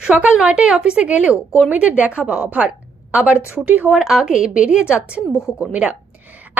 সকাল নয়টায় অফিসে গেলেও কর্মীদের দেখা পাওয়া ভার। আবার ছুটি হওয়ার আগে বেরিয়ে যাচ্ছেন বহু কর্মীরা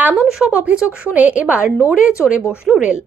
এমন সব অভিযোগ শুনে এবার নড়ে চড়ে বসল রেল।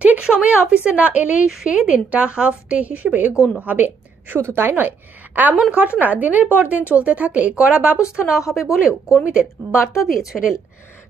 ঠিক সময়ে অফিসে না এলেই সে দিনটা হাফ ডে হিসেবে গণ্য হবে। শুধু তাই নয়, এমন ঘটনা দিনের পর দিন চলতে থাকলে কড়া ব্যবস্থা নেওয়া হবে বলেও কর্মীদের বার্তা দিয়েছে রেল।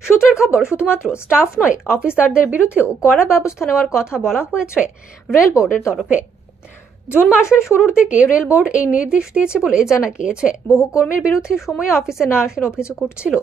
সূত্রের খবর, শুধুমাত্র স্টাফ নয়, অফিসারদের বিরুদ্ধেও কড়া ব্যবস্থা নেওয়ার কথা বলা হয়েছে রেল বোর্ডের তরফে। জুন মাসের শুরুর দিকে রেল বোর্ড এই নির্দেশ দিয়েছে বলে জানা গিয়েছে। বহু কর্মীর বিরুদ্ধে সময়ে অফিসে না আসার অভিযোগ উঠছিল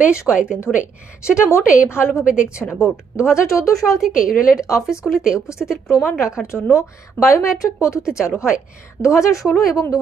বেশ কয়েকদিন ধরেই। সেটা মোটেই ভালোভাবে দেখছে না বোর্ড। দু হাজার চোদ্দ সাল থেকেই রেলের অফিসগুলিতে উপস্থিতির প্রমাণ রাখার জন্য বায়োমেট্রিক পদ্ধতি চালু হয়। দু হাজার ষোলো এবং দু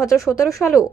সালেও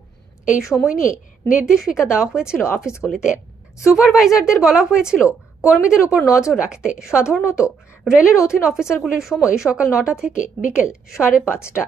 এই সময় নিয়ে নির্দেশিকা দেওয়া হয়েছিল অফিসগুলিতে। সুপারভাইজারদের বলা হয়েছিল কর্মীদের উপর নজর রাখতে সাধারণত রেলের অধীন অফিসারগুলির সময় সকাল নটা থেকে বিকেল সাড়ে পাঁচটা।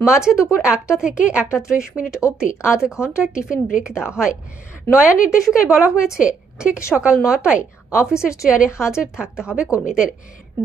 মাঝে দুপুর একটা থেকে একটা ত্রিশ মিনিট অবধি আধ ঘণ্টার টিফিন ব্রেক দেওয়া হয়। নয়া নির্দেশিকায় বলা হয়েছে, ঠিক সকাল নটায় অফিসের চেয়ারে হাজির থাকতে হবে কর্মীদের।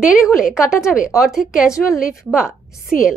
দেরি হলে কাটা যাবে অর্ধেক ক্যাজুয়াল লিভ বা সিএল।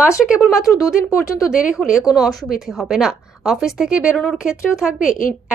মাসে কেবলমাত্র দুদিন পর্যন্ত দেরি হলে কোনো অসুবিধে হবে না। অফিস থেকে বেরোনোর ক্ষেত্রেও থাকবে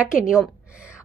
একই নিয়ম।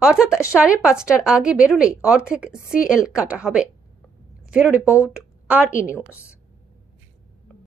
অর্থাৎ সাড়ে পাঁচটার আগে বেরোলেই অর্ধেক সিএল কাটা হবে। ফেরো রিপোর্ট আর ই নিউজ।